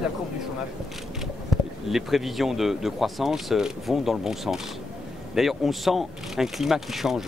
la courbe du chômage Les prévisions de, de croissance euh, vont dans le bon sens. D'ailleurs, on sent un climat qui change,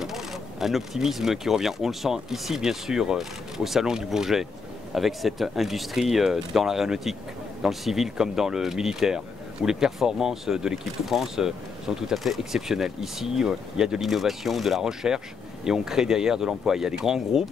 un optimisme qui revient. On le sent ici, bien sûr, euh, au Salon du Bourget, avec cette industrie euh, dans l'aéronautique, dans le civil comme dans le militaire, où les performances de l'équipe de France sont tout à fait exceptionnelles. Ici, il y a de l'innovation, de la recherche, et on crée derrière de l'emploi. Il y a des grands groupes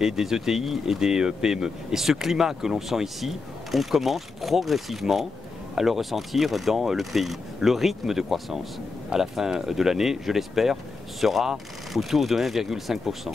et des ETI et des PME. Et ce climat que l'on sent ici, on commence progressivement à le ressentir dans le pays. Le rythme de croissance à la fin de l'année, je l'espère, sera autour de 1,5%.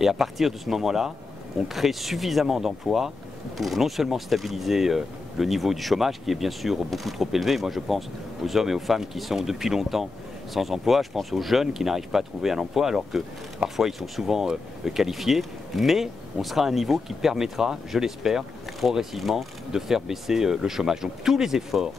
Et à partir de ce moment-là, on crée suffisamment d'emplois pour non seulement stabiliser euh, le niveau du chômage, qui est bien sûr beaucoup trop élevé. Moi, je pense aux hommes et aux femmes qui sont depuis longtemps sans emploi. Je pense aux jeunes qui n'arrivent pas à trouver un emploi, alors que parfois ils sont souvent euh, qualifiés. Mais on sera à un niveau qui permettra, je l'espère, progressivement de faire baisser euh, le chômage. Donc tous les efforts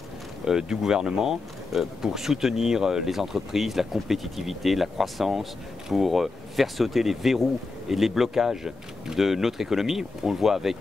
euh, du gouvernement euh, pour soutenir les entreprises, la compétitivité, la croissance, pour faire sauter les verrous et les blocages de notre économie. On le voit avec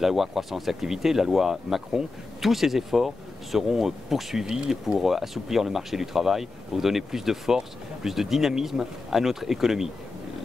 la loi croissance activité, la loi Macron. Tous ces efforts seront poursuivis pour assouplir le marché du travail, pour donner plus de force, plus de dynamisme à notre économie.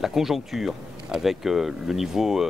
La conjoncture avec le niveau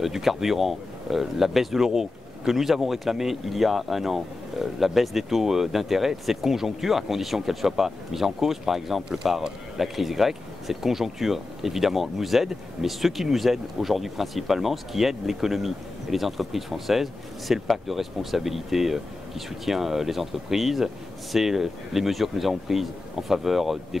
du carburant, la baisse de l'euro que nous avons réclamé il y a un an, euh, la baisse des taux euh, d'intérêt, cette conjoncture, à condition qu'elle ne soit pas mise en cause, par exemple par la crise grecque, cette conjoncture évidemment nous aide, mais ce qui nous aide aujourd'hui principalement, ce qui aide l'économie et les entreprises françaises, c'est le pacte de responsabilité euh, qui soutient euh, les entreprises, c'est euh, les mesures que nous avons prises en faveur des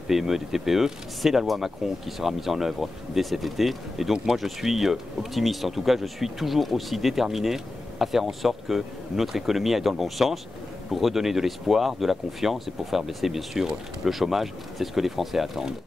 PME, des TPE, c'est la loi Macron qui sera mise en œuvre dès cet été. Et donc moi je suis optimiste, en tout cas je suis toujours aussi déterminé à faire en sorte que notre économie aille dans le bon sens pour redonner de l'espoir, de la confiance et pour faire baisser bien sûr le chômage. C'est ce que les Français attendent.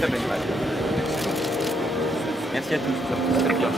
C'est. Merci à tous, très bien.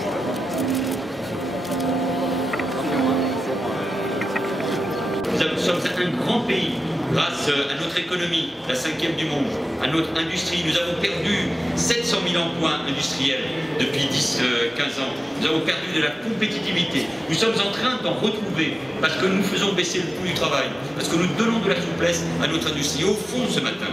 Nous sommes un grand pays grâce à notre économie, la cinquième du monde, à notre industrie. Nous avons perdu 700 000 emplois industriels depuis 10-15 ans. Nous avons perdu de la compétitivité. Nous sommes en train d'en retrouver parce que nous faisons baisser le coût du travail, parce que nous donnons de la souplesse à notre industrie. Au fond, ce matin,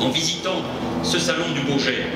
en visitant ce salon du Bourget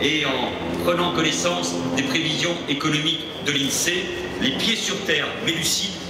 et en prenant connaissance des prévisions économiques de l'INSEE, les pieds sur terre mais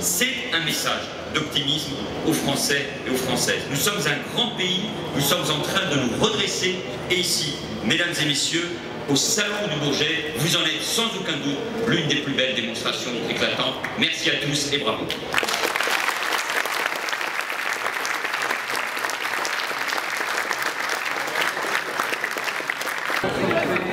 c'est un message d'optimisme aux Français et aux Françaises. Nous sommes un grand pays, nous sommes en train de nous redresser et ici, mesdames et messieurs, au Salon du Bourget, vous en êtes sans aucun doute l'une des plus belles démonstrations éclatantes. Merci à tous et bravo.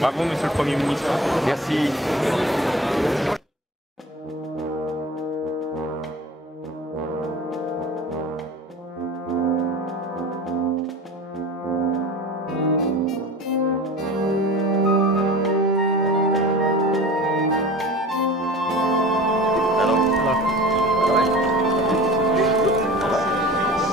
Bravo, monsieur le Premier ministre. Merci.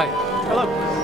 Hi. Hello.